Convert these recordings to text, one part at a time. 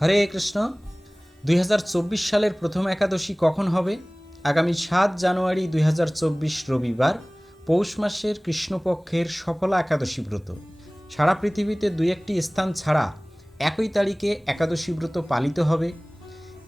হরে কৃষ্ণ। দুই হাজার চব্বিশ সালের প্রথম একাদশী কখন হবে? আগামী সাত জানুয়ারি দুই হাজার চব্বিশ রবিবার, পৌষ মাসের কৃষ্ণপক্ষের সফলা একাদশী ব্রত। সারা পৃথিবীতে দুই একটি স্থান ছাড়া একই তারিখে একাদশী ব্রত পালিত হবে।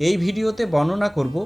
এই ভিডিওতে বর্ণনা করব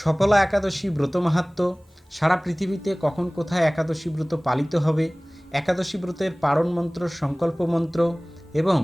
সফলা একাদশী ব্রত মাহাত্ম, সারা পৃথিবীতে কখন কোথায় একাদশী ব্রত পালিত হবে, একাদশী ব্রতের পারণ মন্ত্র, সংকল্প মন্ত্র এবং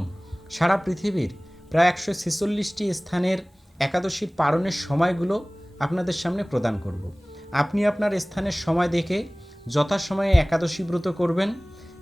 সারা পৃথিবীর প্রায় একশো ছেচল্লিশটি স্থানের একাদশীর পারণের সময়গুলো আপনাদের সামনে প্রদান করব। আপনি আপনার স্থানের সময় দেখে যথাসময়ে একাদশী ব্রত করবেন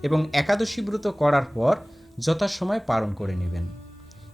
এবং একাদশী ব্রত করার পর যথাসময়ে পালন করে নেবেন।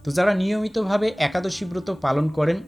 তো যারা নিয়মিতভাবে একাদশী ব্রত পালন করেন,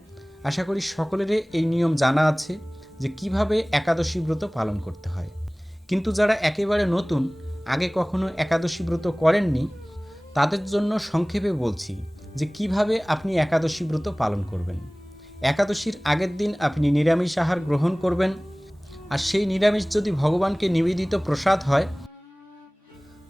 আশা করি সকলেরই এই নিয়ম জানা আছে যে কীভাবে একাদশী ব্রত পালন করতে হয়। কিন্তু যারা একেবারে নতুন, আগে কখনো একাদশী ব্রত করেননি, তাদের জন্য সংক্ষেপে বলছি যে কীভাবে আপনি একাদশী ব্রত পালন করবেন। একাদশীর আগের দিন আপনি নিরামিষ আহার গ্রহণ করবেন। আর সেই নিরামিষ যদি ভগবানকে নিবেদিত প্রসাদ হয়,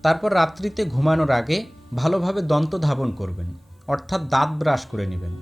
তারপর রাত্রিতে ঘুমানোর আগে ভালোভাবে দন্ত ধাবন করবেন, অর্থাৎ দাঁত ব্রাশ করে নেবেন।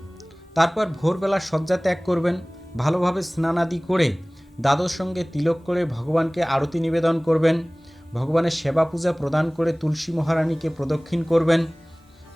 তারপর ভোরবেলা শয্যা ত্যাগ করবেন, ভালোভাবে স্নানাদি করে দাদর সঙ্গে তিলক করে ভগবানকে আরতি নিবেদন করবেন, ভগবানের সেবা পূজা প্রদান করে তুলসী মহারানীকে প্রদক্ষিণ করবেন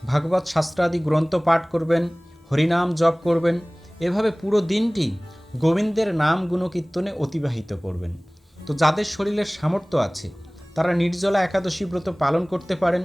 ভাগবত শাস্ত্রাদি গ্রন্থ পাঠ করবেন, হরিনাম জপ করবেন, এভাবে পুরো দিনটি গোবিন্দের নাম গুণকীর্তনে অতিবাহিত করবেন। তো যাদের শরীরের সামর্থ্য আছে, তারা নির্জলা একাদশী ব্রত পালন করতে পারেন।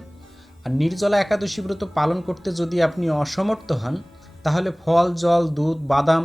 আর নির্জলা একাদশী ব্রত পালন করতে যদি আপনি অসমর্থ হন, তাহলে ফল, জল, দুধ, বাদাম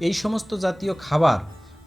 এই সমস্ত জাতীয় খাবার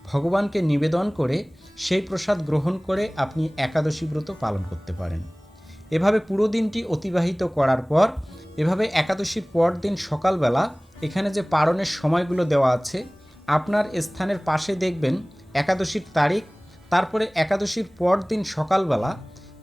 ভগবানকে নিবেদন করে সেই প্রসাদ গ্রহণ করে আপনি একাদশী ব্রত পালন করতে পারেন। এভাবে পুরো দিনটি অতিবাহিত করার পর, এভাবে একাদশীর পর দিন সকালবেলা এখানে যে পারণের সময়গুলো দেওয়া আছে, আপনার স্থানের পাশে দেখবেন একাদশীর তারিখ, তারপরে একাদশীর পর দিন সকালবেলা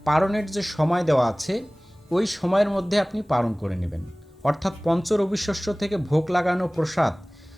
পারণের যে সময় দেওয়া আছে, ওই সময়ের মধ্যে আপনি পালন করে নেবেন। অর্থাৎ পঞ্চ রবিশস্য থেকে ভোগ লাগানো প্রসাদ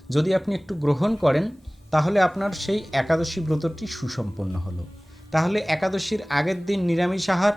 যদি আপনি একটু গ্রহণ করেন, তাহলে আপনার সেই একাদশী ব্রতটি সুসম্পন্ন হলো। তাহলে একাদশীর আগের দিন নিরামিষ আহার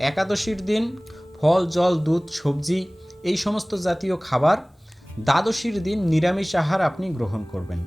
একাদশীর দিন, ফল, জল, দুধ, সবজি, এই সমস্ত জাতীয় খাবার, দ্বাদশীর দিন নিরামিষ আহার আপনি গ্রহণ করবেন।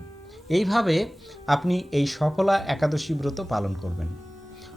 এইভাবে আপনি এই সফলা একাদশী ব্রত পালন করবেন।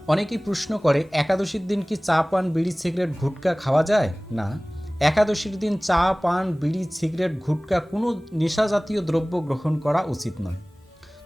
অনেকেই প্রশ্ন করে, একাদশীর দিন কি চা, পান, বিড়ি, সিগারেট ঘুটকা খাওয়া যায়? না। একাদশীর দিন চা, পান, বিড়ি, সিগারেট ঘুটকা কোনো নেশা জাতীয় দ্রব্য গ্রহণ করা উচিত নয়।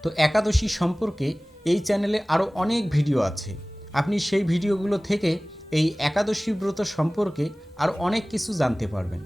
তো একাদশী সম্পর্কে এই চ্যানেলে আরও অনেক ভিডিও আছে। আপনি সেই ভিডিওগুলো থেকে এই একাদশী ব্রত সম্পর্কে আরও অনেক কিছু জানতে পারবেন।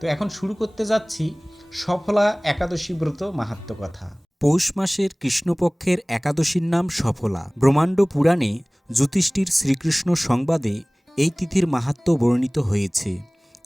তো এখন শুরু করতে যাচ্ছি সফলা একাদশী ব্রত মাহাত্ম কথা। পৌষ মাসের কৃষ্ণপক্ষের একাদশীর নাম সফলা। ব্রহ্মাণ্ড পুরাণে যুধিষ্ঠির শ্রীকৃষ্ণ সংবাদে এই তিথির মাহাত্ম্য বর্ণিত হয়েছে।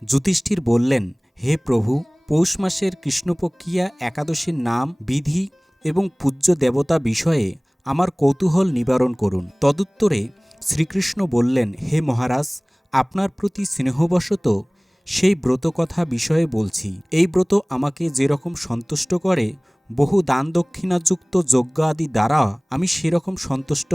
যুধিষ্ঠির বললেন, হে প্রভু, পৌষ মাসের কৃষ্ণপক্ষিয়া একাদশীর নাম, বিধি এবং পূজ্য দেবতা বিষয়ে আমার কৌতূহল নিবারণ করুন। তদুত্তরে শ্রীকৃষ্ণ বললেন, হে মহারাজ, আপনার প্রতি স্নেহবশত সেই ব্রত কথা বিষয়ে বলছি। এই ব্রত আমাকে যেরকম সন্তুষ্ট করে, বহু দান দক্ষিণাযুক্ত যজ্ঞ আদি দ্বারা আমি সেরকম সন্তুষ্ট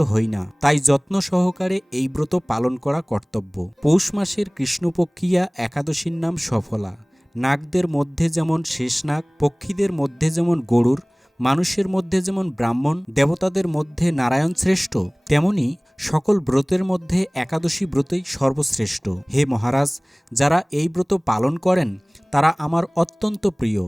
হই না। তাই যত্ন সহকারে এই ব্রত পালন করা কর্তব্য। পৌষ মাসের কৃষ্ণপক্ষিয়া একাদশীর নাম সফলা। নাগদের মধ্যে যেমন শেষ শেষনাগ, পক্ষীদের মধ্যে যেমন গরুর মানুষের মধ্যে যেমন ব্রাহ্মণ, দেবতাদের মধ্যে নারায়ণ শ্রেষ্ঠ, তেমনি সকল ব্রতের মধ্যে একাদশী ব্রতই সর্বশ্রেষ্ঠ। হে মহারাজ, যারা এই ব্রত পালন করেন, তারা আমার অত্যন্ত প্রিয়।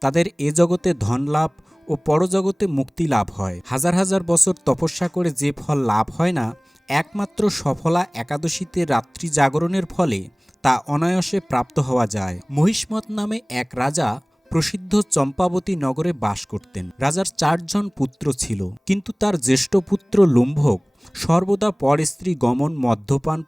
তাদের এ জগতে ধন লাভ ও পরজগতে মুক্তি লাভ হয়। হাজার হাজার বছর তপস্যা করে যে ফল লাভ হয় না, একমাত্র সফলা একাদশীতে রাত্রি জাগরণের ফলে তা অনায়াসে প্রাপ্ত হওয়া যায়। মহিষ্মত নামে এক রাজা প্রসিদ্ধ চম্পাবতী নগরে বাস করতেন। রাজার চারজন পুত্র ছিল, কিন্তু তার জ্যেষ্ঠ পুত্র লুম্ভক সর্বদা পর স্ত্রী গমন মদ্যপান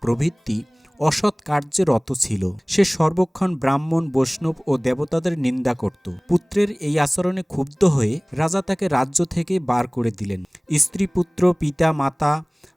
প্রভৃতি অসৎ কার্যে রত ছিল। সে সর্বক্ষণ ব্রাহ্মণ, বৈষ্ণব ও দেবতাদের নিন্দা করত। পুত্রের এই আচরণে ক্ষুব্ধ হয়ে রাজা তাকে রাজ্য থেকে বার করে দিলেন। স্ত্রী, পুত্র, পিতা, মাতা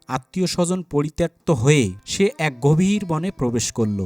আত্মীয় স্বজন পরিত্যক্ত হয়ে সে এক গভীর বনে প্রবেশ করল।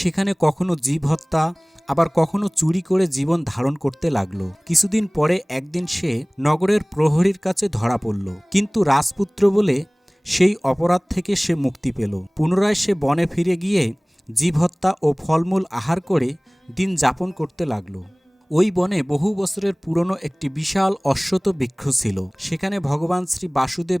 সেখানে কখনো জীব হত্যা, আবার কখনো চুরি করে জীবন ধারণ করতে লাগল। কিছুদিন পরে একদিন সে নগরের প্রহরীর কাছে ধরা পড়ল। কিন্তু রাজপুত্র বলে সেই অপরাধ থেকে সে মুক্তি পেল। পুনরায় সে বনে ফিরে গিয়ে জীব হত্যা ও ফলমূল আহার করে দিন যাপন করতে লাগল। ওই বনে বহু বছরের পুরনো একটি বিশাল অশ্বত বৃক্ষ ছিল। সেখানে ভগবান শ্রী বাসুদেব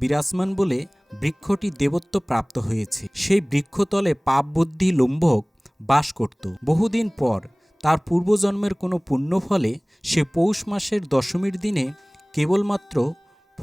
বিরাজমান বলে বৃক্ষটি দেবত্ব প্রাপ্ত হয়েছে। সেই বৃক্ষতলে পাপ বুদ্ধি লম্ভক বাস করত। বহুদিন পর তার পূর্বজন্মের কোনো পুণ্য ফলে সে পৌষ মাসের দশমীর দিনে কেবলমাত্র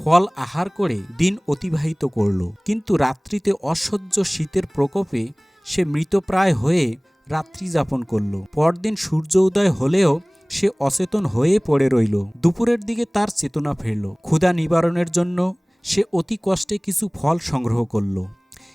ফল আহার করে দিন অতিবাহিত করল। কিন্তু রাত্রিতে অসহ্য শীতের প্রকোপে সে মৃতপ্রায় হয়ে রাত্রি যাপন করল। পরদিন সূর্য উদয় হলেও সে অচেতন হয়ে পড়ে রইল। দুপুরের দিকে তার চেতনা ফিরল। ক্ষুধা নিবারণের জন্য সে অতি কষ্টে কিছু ফল সংগ্রহ করল।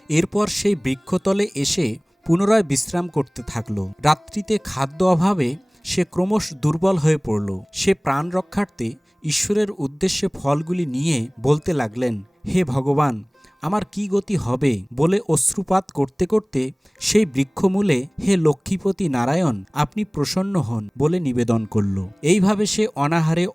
এরপর সেই বৃক্ষতলে এসে পুনরায় বিশ্রাম করতে থাকল। রাত্রিতে খাদ্য অভাবে সে ক্রমশ দুর্বল হয়ে পড়ল। সে প্রাণ রক্ষার্থে ঈশ্বরের উদ্দেশ্যে ফলগুলি নিয়ে বলতে লাগলেন, হে ভগবান, আমার কি গতি হবে? বলে অশ্রুপাত করতে করতে সেই বৃক্ষমূলে, হে লক্ষ্মীপতি নারায়ণ, আপনি প্রসন্ন হন বলে নিবেদন করল। এইভাবে সে অনাহারে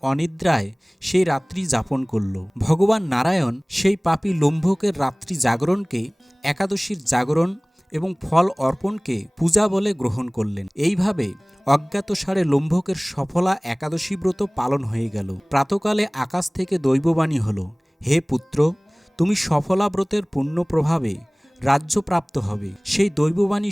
অনিদ্রায় সেই রাত্রি যাপন করল। ভগবান নারায়ণ সেই পাপী লম্ভকের রাত্রি জাগরণকে একাদশীর জাগরণ এবং ফল অর্পণকে পূজা বলে গ্রহণ করলেন। এইভাবে অজ্ঞাতসারে লম্ভকের সফলা একাদশী ব্রত পালন হয়ে গেল। প্রাতকালে আকাশ থেকে দৈববাণী হল, হে পুত্র, তুমি সফলা ব্রতের পূর্ণ প্রভাবে রাজ্যপ্রাপ্ত হবে। সেই দৈববাণী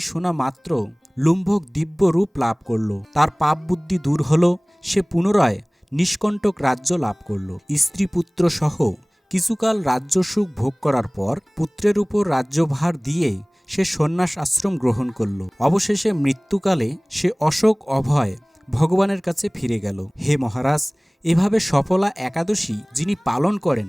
শোনা মাত্র লুম্ভক দিব্য রূপ লাভ করল। তার পাপ বুদ্ধি দূর হল, সে পুনরায় নিষ্কণ্টক রাজ্য লাভ করল। স্ত্রী পুত্র সহ কিছুকাল রাজ্যসুখ ভোগ করার পর পুত্রের উপর রাজ্যভার দিয়ে সে সন্ন্যাস আশ্রম গ্রহণ করল। অবশেষে মৃত্যুকালে সে অশোক অভয় ভগবানের কাছে ফিরে গেল। হে মহারাজ, এভাবে সফলা একাদশী যিনি পালন করেন,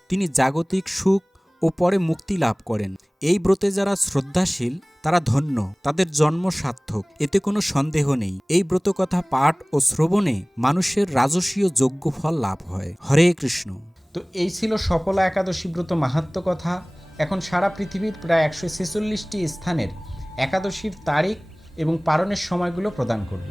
তিনি জাগতিক সুখ ও পরে মুক্তি লাভ করেন। এই ব্রতে যারা শ্রদ্ধাশীল, তারা ধন্য, তাদের জন্ম সার্থক, এতে কোনো সন্দেহ নেই। এই ব্রত কথা পাঠ ও শ্রবণে মানুষের রাজসীয় যোগ্য ফল লাভ হয়। হরে কৃষ্ণ। তো এই ছিল সফলা একাদশী ব্রত মাহাত্ম কথা। এখন সারা পৃথিবীর প্রায় একশো ছেচল্লিশটি স্থানের একাদশীর তারিখ এবং পালনের সময়গুলো প্রদান করব।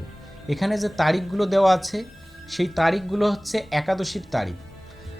এখানে যে তারিখগুলো দেওয়া আছে, সেই তারিখগুলো হচ্ছে একাদশীর তারিখ।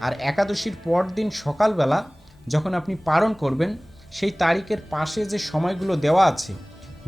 আর একাদশীর পর দিন সকালবেলা যখন আপনি পালন করবেন, সেই তারিখের পাশে যে সময়গুলো দেওয়া আছে,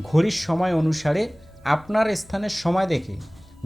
ঘড়ির সময় অনুসারে আপনার স্থানের সময় দেখে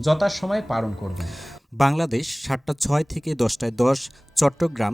যথাসময়ে পালন করবেন। বাংলাদেশ সাতটা ছয় থেকে দশটায় দশ, চট্টগ্রাম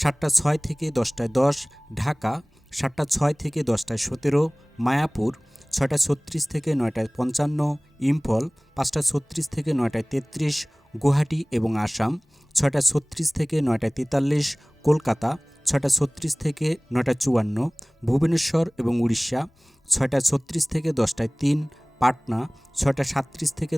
সাতটা ছয় থেকে দশটায় দশ, ঢাকা সাতটা ছয় থেকে দশটায় সতেরো, মায়াপুর ছয়টা ছত্রিশ থেকে নয়টায় পঞ্চান্ন, ইম্ফল পাঁচটা ছত্রিশ থেকে নয়টায় তেত্রিশ, গুয়াহাটি এবং আসাম ছয়টা ছত্রিশ থেকে নয়টায় তেতাল্লিশ, কলকাতা ছয়টা ছত্রিশ থেকে নয়টা চুয়ান্ন, ভুবনেশ্বর এবং উড়িষ্যা ছয়টা ছত্রিশ থেকে দশটায় তিন, পাটনা ছয়টা সাতত্রিশ থেকে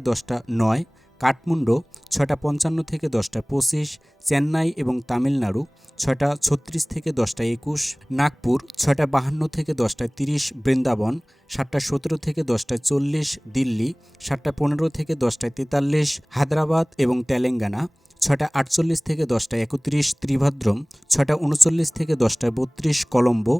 দশটা নয়, কাঠমান্ডু ছয়টা পঞ্চান্ন থেকে দশটা পঁচিশ, চেন্নাই এবং তামিলনাড়ু ছয়টা ছত্রিশ থেকে দশটা একুশ, নাগপুর ছয়টা বাহান্ন থেকে দশটায় তিরিশ, বৃন্দাবন সাতটা সতেরো থেকে দশটায় চল্লিশ, দিল্লি সাতটা পনেরো থেকে দশটায় তেতাল্লিশ, হায়দ্রাবাদ এবং তেলেঙ্গানা ছটা আটচল্লিশ থেকে দশটা একত্রিশ ত্রিভাদ্রম ছটা উনচল্লিশ থেকে দশটায় বত্রিশ কলম্বো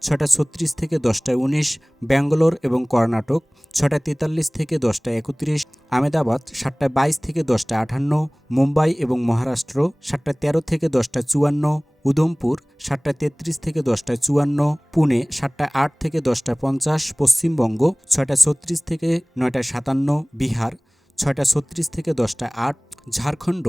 ছটা ছত্রিশ থেকে দশটায় উনিশ ব্যাঙ্গালোর এবং কর্ণাটক ছটা তেতাল্লিশ থেকে দশটায় একত্রিশ আমেদাবাদ সাতটায় বাইশ থেকে দশটা আটান্ন মুম্বাই এবং মহারাষ্ট্র, সাতটা তেরো থেকে দশটায় চুয়ান্ন উধমপুর, সাতটা তেত্রিশ থেকে দশটায় চুয়ান্ন পুনে, সাতটা আট থেকে দশটায় পঞ্চাশ পশ্চিমবঙ্গ, ছয়টা ছত্রিশ থেকে নয়টায় সাতান্ন বিহার, ছয়টা ছত্রিশ থেকে দশটায় আট ঝাড়খণ্ড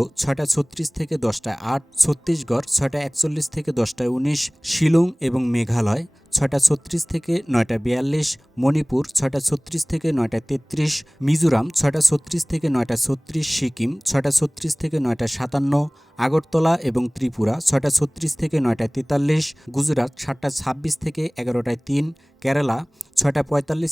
ছয়টা ছত্রিশ থেকে দশটায় আট, ছত্তিশগড় ছয়টা একচল্লিশ থেকে দশটায় উনিশ, শিলং এবং মেঘালয় ছয়টা ছত্রিশ থেকে নয়টা বিয়াল্লিশ, মণিপুর ছয়টা ছত্রিশ থেকে নয়টা তেত্রিশ, মিজোরাম ছয়টা ছত্রিশ থেকে নয়টা ছত্রিশ, সিকিম ছয়টা ছত্রিশ থেকে নয়টা সাতান্ন আগরতলা এবং ত্রিপুরা ছয়টা ছত্রিশ থেকে নয়টা তেতাল্লিশ, গুজরাট সাতটা ছাব্বিশ থেকে এগারোটায় তিন, কেরালা ছয়টা পঁয়তাল্লিশ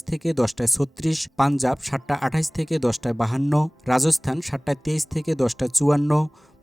থেকে দশটায় ছত্রিশ, পাঞ্জাব সাতটা আঠাইশ থেকে দশটায় বাহান্ন, রাজস্থান সাতটায় তেইশ থেকে দশটায় চুয়ান্ন,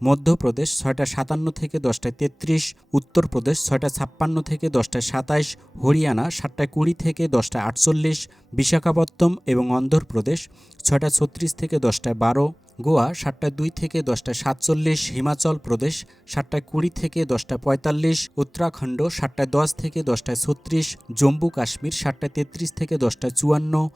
মধ্যপ্রদেশ ছয়টা সাতান্ন থেকে দশটায় তেত্রিশ, উত্তরপ্রদেশ ছয়টা ছাপ্পান্ন থেকে দশটায় সাতাইশ, হরিয়ানা সাতটায় কুড়ি থেকে দশটায় আটচল্লিশ বিশাখাপত্তম এবং অন্ধ্রপ্রদেশ ছয়টা ছত্রিশ থেকে দশটায় বারো গোয়া, সাতটায় দুই থেকে দশটায় সাতচল্লিশ, হিমাচল প্রদেশ, সাতটায় কুড়ি থেকে দশটা পঁয়তাল্লিশ, উত্তরাখণ্ড, সাতটায় দশ থেকে দশটায় ছত্রিশ, জম্মু কাশ্মীর, সাতটায় তেত্রিশ থেকে দশটায় চুয়ান্ন,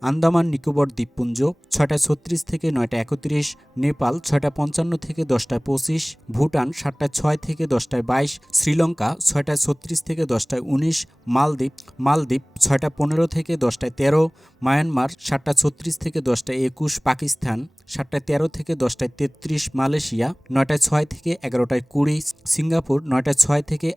আন্দামান, নিকোবর, দ্বীপপুঞ্জ ছয়টায় ছত্রিশ থেকে নয়টা একত্রিশ, নেপাল ছয়টা পঞ্চান্ন থেকে দশটায় পঁচিশ, ভুটান, সাতটায় ছয় থেকে দশটায় বাইশ, শ্রীলঙ্কা ছয়টা ছত্রিশ থেকে দশটায় উনিশ, মালদ্বীপ মালদ্বীপ ছয়টা পনেরো থেকে দশটায় তেরো, মায়ানমার সাতটা ছত্রিশ থেকে দশটায় একুশ, পাকিস্তান, সাতটায় তেরো থেকে দশটায় তেত্রিশ মালয়েশিয়া নয়টায় ছয় থেকে এগারোটায় কুড়ি সিঙ্গাপুর নয়টায় ছয় থেকে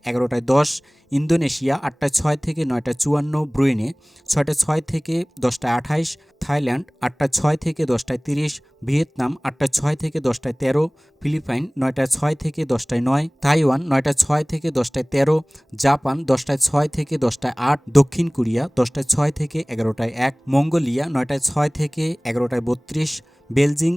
এগারোটায় দশ ইন্দোনেশিয়া আটটায় ছয় থেকে নয়টায় চুয়ান্ন ব্রুইনে ছয়টায় ছয় থেকে দশটায় আঠাইশ থাইল্যান্ড আটটায় ছয় থেকে দশটায় তিরিশ ভিয়েতনাম আটটায় ছয় থেকে দশটায় তেরো ফিলিপাইন নয়টায় ছয় থেকে দশটায় নয় তাইওয়ান নয়টায় ছয় থেকে দশটায় তেরো জাপান দশটায় ছয় থেকে দশটায় আট দক্ষিণ কোরিয়া দশটায় ছয় থেকে এগারোটায় এক মঙ্গোলিয়া নয়টায় ছয় থেকে এগারোটায় বত্রিশ বেলজিং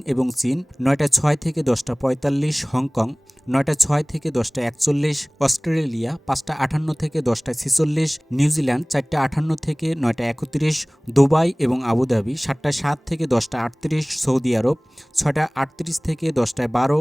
এবং চীন, নয়টা ছয় থেকে দশটা পঁয়তাল্লিশ হংকং, নয়টা ছয় থেকে দশটা একচল্লিশ অস্ট্রেলিয়া, পাঁচটা আটান্ন থেকে দশটা ছেচল্লিশ নিউজিল্যান্ড চারটা আটান্ন থেকে নয়টা একত্রিশ দুবাই এবং আবুধাবি, সাতটা সাত থেকে দশটা আটত্রিশ সৌদি আরব, ছয়টা আটত্রিশ থেকে দশটায় বারো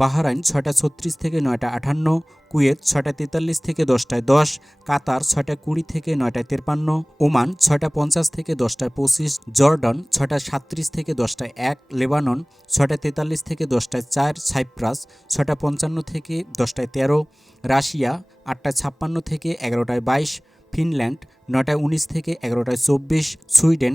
বাহারাইন ছয়টা ছত্রিশ থেকে নয়টা আটান্ন কুয়েত ছয়টা তেতাল্লিশ থেকে দশটায় দশ, কাতার ছয়টা কুড়ি থেকে নয়টায় তেপ্পান্ন ওমান ছয়টা পঞ্চাশ থেকে দশটায় পঁচিশ, জর্ডন ছয়টা সাতত্রিশ থেকে দশটায় এক, লেবানন ছয়টা তেতাল্লিশ থেকে দশটায় চার, সাইপ্রাস ছয়টা পঞ্চান্ন থেকে দশটায় তেরো, রাশিয়া আটটা ছাপ্পান্ন থেকে এগারোটায় বাইশ, ফিনল্যান্ড নয়টায় উনিশ থেকে এগারোটায় চব্বিশ, সুইডেন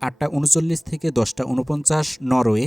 আটটা উনচল্লিশ থেকে দশটা উনপঞ্চাশ, নরওয়ে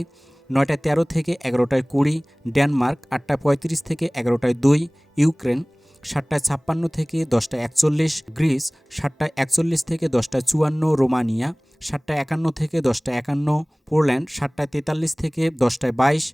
নয়টায় তেরো থেকে এগারোটায় কুড়ি, ডেনমার্ক আটটা পঁয়ত্রিশ থেকে এগারোটায় দুই, ইউক্রেন সাতটায় ছাপ্পান্ন থেকে দশটা একচল্লিশ, গ্রিস সাতটায় একচল্লিশ থেকে দশটা চুয়ান্ন, রোমানিয়া সাতটা একান্ন থেকে দশটা একান্ন, পোল্যান্ড সাতটায় তেতাল্লিশ থেকে দশটায় বাইশ,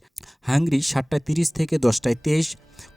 হাঙ্গরি সাতটায় তিরিশ থেকে দশটায় তেইশ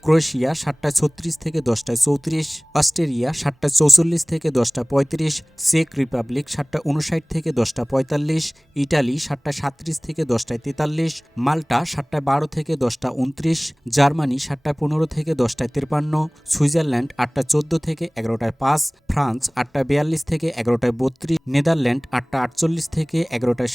ক্রোয়েশিয়া সাতটায় ছত্রিশ থেকে দশটায় চৌত্রিশ, অস্ট্রেলিয়া সাতটা চৌচল্লিশ থেকে দশটা পঁয়ত্রিশ, চেক রিপাবলিক সাতটা উনষাট থেকে দশটা পঁয়তাল্লিশ, ইটালি সাতটা সাতত্রিশ থেকে দশটায় তেতাল্লিশ, মাল্টা সাতটায় বারো থেকে দশটা উনত্রিশ, জার্মানি সাতটায় পনেরো থেকে দশটায় তেপান্ন সুইজারল্যান্ড আটটা চোদ্দ থেকে এগারোটায় পাঁচ, ফ্রান্স আটটা বিয়াল্লিশ থেকে এগারোটায় বত্রিশ, নেদারল্যান্ড আটটা আটচল্লিশ থেকে এগারোটায়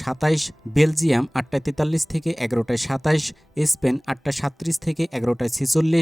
সাতাইশ, বেলজিয়াম আটটা তেতাল্লিশ থেকে এগারোটায় সাতাইশ, স্পেন আটটা সাতত্রিশ থেকে এগারোটায় ছেচল্লিশ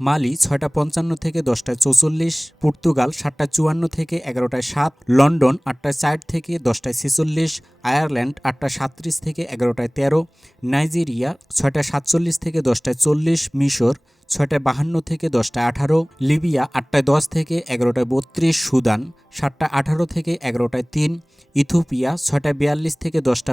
মালি ছয়টা পঞ্চান্ন থেকে দশটায় চৌচল্লিশ, পর্তুগাল সাতটা চুয়ান্ন থেকে এগারোটায় সাত, লন্ডন আটটায় চার থেকে দশটায় ছেচল্লিশ, আয়ারল্যান্ড আটটা সাতত্রিশ থেকে এগারোটায় তেরো, নাইজেরিয়া ছয়টা সাতচল্লিশ থেকে দশটায় চল্লিশ, মিশর ছয়টায় বাহান্ন থেকে দশটায় আঠারো, লিবিয়া আটটায় দশ থেকে এগারোটায় বত্রিশ, সুদান সাতটা আঠারো থেকে এগারোটায় তিন ইথোপিয়া ছয়টা বিয়াল্লিশ থেকে দশটা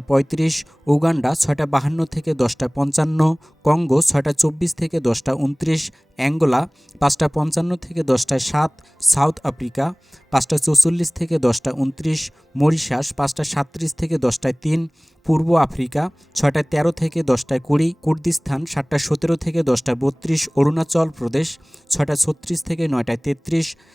পঁয়ত্রিশ, উগান্ডা ছয়টা বাহান্ন থেকে দশটা পঞ্চান্ন, কঙ্গো ছয়টা চব্বিশ থেকে দশটা উনত্রিশ অ্যাঙ্গোলা পাঁচটা পঞ্চান্ন থেকে দশটায় সাত, সাউথ আফ্রিকা পাঁচটা চৌচল্লিশ থেকে দশটা উনত্রিশ মরিশাস পাঁচটা সাতত্রিশ থেকে দশটায় তিন পূর্ব আফ্রিকা, ছয়টায় তেরো থেকে দশটায় কুড়ি, কুর্দিস্তান সাতটা সতেরো থেকে দশটা বত্রিশ, অরুণাচল প্রদেশ ছয়টা ছত্রিশ থেকে নয়টায় তেত্রিশ,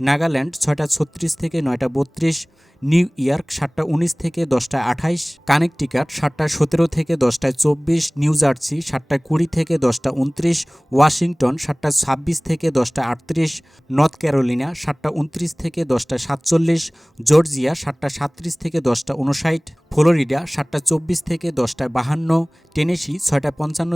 নাগাল্যান্ড ছয়টা ছত্রিশ থেকে নয়টা বত্রিশ নিউ ইয়র্ক সাতটা উনিশ থেকে দশটায় আঠাইশ কানেকটিকাট সাতটা সতেরো থেকে দশটায় চব্বিশ নিউ জার্সি সাতটায় কুড়ি থেকে দশটা উনত্রিশ ওয়াশিংটন সাতটা ছাব্বিশ থেকে দশটা আটত্রিশ নর্থ ক্যারোলিনা সাতটা উনত্রিশ থেকে দশটা সাতচল্লিশ জর্জিয়া সাতটা সাতত্রিশ থেকে দশটা উনষাট ফ্লোরিডা সাতটা চব্বিশ থেকে দশটায় বাহান্ন টেনেসি ছয়টা পঞ্চান্ন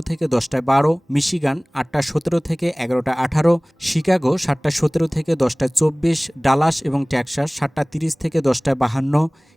থেকে দশটায় বারো মিশিগান আটটা সতেরো থেকে এগারোটা আঠারো শিকাগো সাতটা সতেরো থেকে দশটায় চব্বিশ ডালাস এবং ট্যাক্সাস সাতটা তিরিশ থেকে দশটায় বাহান্ন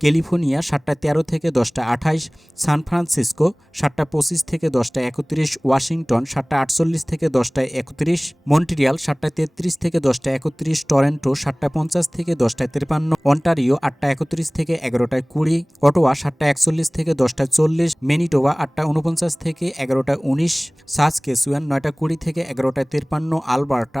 ক্যালিফোর্নিয়া সাতটা তেরো থেকে দশটা আঠাইশ সান ফ্রান্সিসকো সাতটা পঁচিশ থেকে দশটা একত্রিশ, ওয়াশিংটন সাতটা আটচল্লিশ থেকে দশটায় একত্রিশ, মন্ট্রিয়াল সাতটা তেত্রিশ থেকে দশটা একত্রিশ, টরেন্টো সাতটা পঞ্চাশ থেকে দশটায় তেপান্ন অন্টারিও আটটা একত্রিশ থেকে এগারোটায় কুড়ি, অটোয়া সাতটা একচল্লিশ থেকে দশটায় চল্লিশ মেনিটোবা আটটা উনপঞ্চাশ থেকে এগারোটায় উনিশ সাজ কেসুয়ান নয়টা কুড়ি থেকে এগারোটায় তেপান্ন আলবার্টা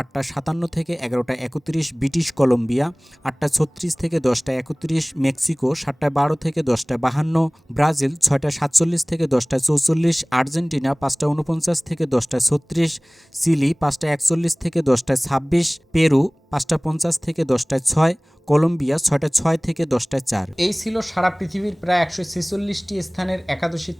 আটটা সাতান্ন থেকে এগারোটা একত্রিশ, ব্রিটিশ কলম্বিয়া আটটা ছত্রিশ থেকে দশটা একত্রিশ, মেক্সিকো সাতটায় বারো থেকে দশটায় বাহান্ন ব্রাজিল ছয়টা সাতচল্লিশ থেকে দশটায় চৌচল্লিশ আর্জেন্টিনা পাঁচটা উনপঞ্চাশ থেকে দশটায় ছত্রিশ চিলি পাঁচটা একচল্লিশ থেকে দশটায় ছাব্বিশ পেরু পাঁচটা পঞ্চাশ থেকে দশটায় ছয় কলম্বিয়া ছয়টা ছয় থেকে দশটায় চার। এই ছিল সারা পৃথিবীর প্রায় একশো ছেচল্লিশটি স্থানের একাদশীর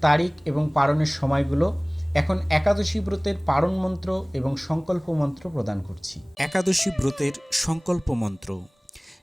তারিখ এবং পালনের সময়গুলো। এখন একাদশী ব্রতের পারণ মন্ত্র এবং সংকল্প মন্ত্র প্রদান করছি। একাদশী ব্রতের সংকল্প মন্ত্র।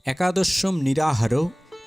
একাদশম নিরাহার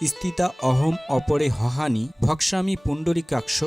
স্থিতা অহম অপরে হহানি ভক্সামি পুণ্ডরিকাক্ষ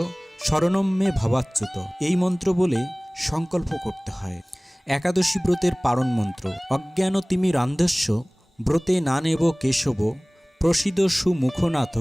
শরণম মে ভবাচ্যুত। এই মন্ত্র বলে সংকল্প করতে হয়। একাদশী ব্রতের পারণ মন্ত্র। অজ্ঞান তিমি রান্ধস্য, ব্রতে না নেব কেশব প্রসিদ সুমুখনাথ,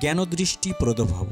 জ্ঞানদৃষ্টি প্রদভব।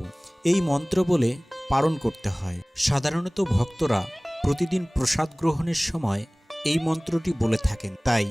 এই মন্ত্র বলে পালন করতে হয়। সাধারণত ভক্তরা প্রতিদিন প্রসাদ গ্রহণের সময় এই মন্ত্রটি বলে থাকেন। তাই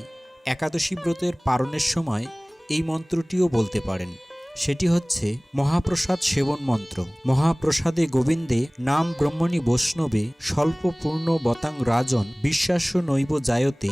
একাদশী ব্রতের পালনের সময় এই মন্ত্রটিও বলতে পারেন। সেটি হচ্ছে মহাপ্রসাদ সেবন মন্ত্র। মহাপ্রসাদে গোবিন্দে নাম ব্রহ্মণী বৈষ্ণবে স্বল্প পূর্ণ বতাং রাজন বিশ্বাস্য নৈব জায়তে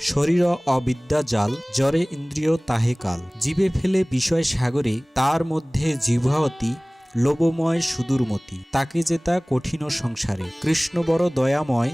শরীর অবিদ্যা জাল জরে ইন্দ্রিয় তাহে কাল। জীবে ফেলে বিষয় সাগরে তার মধ্যে জিহ্বাবতী লোবময় সুদূরমতি। তাকে জেতা কঠিন সংসারে। কৃষ্ণ বড় দয়াময়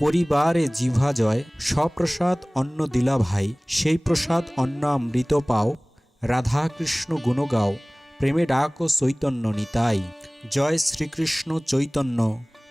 করিবারে জিভা জয় সপ্রসাদ অন্ন দিলা ভাই, সেই প্রসাদ অন্ন অমৃত পাও রাধা কৃষ্ণ গুণ গাও প্রেমে ডাক ও চৈতন্য নিতাই। জয় শ্রীকৃষ্ণ চৈতন্য,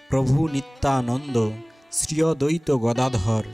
প্রভু নিত্যানন্দ, শ্রীয়দ্বৈত গদাধর।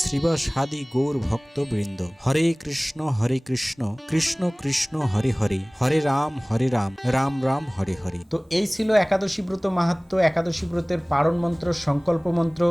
শ্রীবাসাদি গৌর ভক্তবৃন্দ। হরে কৃষ্ণ হরে কৃষ্ণ কৃষ্ণ কৃষ্ণ হরে হরে হরে রাম হরে রাম রাম রাম হরে হরে। তো এই ছিল একাদশী ব্রত মাহাত্ম্য একাদশী ব্রতের পারণ মন্ত্র সংকল্প মন্ত্র।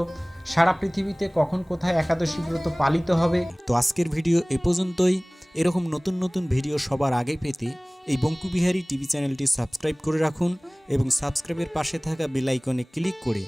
সারা পৃথিবীতে কখন কোথায় একাদশী ব্রত পালিত হবে? তো আজকের ভিডিও এ পর্যন্তই। এরকম নতুন নতুন ভিডিও সবার আগে পেতে এই বঙ্কুবিহারী টিভি চ্যানেলটি সাবস্ক্রাইব করে রাখুন এবং সাবস্ক্রাইবের পাশে থাকা বেল আইকনে ক্লিক করে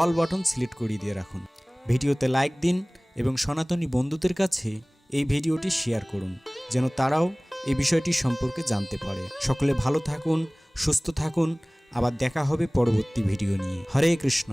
অল বাটন সিলেক্ট করে দিয়ে রাখুন। ভিডিওতে লাইক দিন এবং সনাতনী বন্ধুদের কাছে এই ভিডিওটি শেয়ার করুন, যেন তারাও এই বিষয়টি সম্পর্কে জানতে পারে। সকলে ভালো থাকুন, সুস্থ থাকুন। আবার দেখা হবে পরবর্তী ভিডিও নিয়ে। হরে কৃষ্ণ।